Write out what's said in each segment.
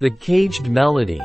The Caged Melody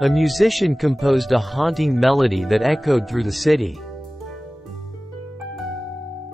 A musician composed a haunting melody that echoed through the city.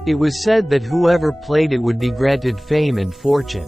It was said that whoever played it would be granted fame and fortune.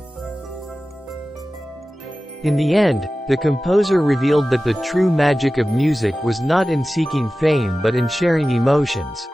In the end, the composer revealed that the true magic of music was not in seeking fame but in sharing emotions,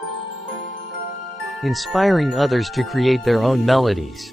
inspiring others to create their own melodies.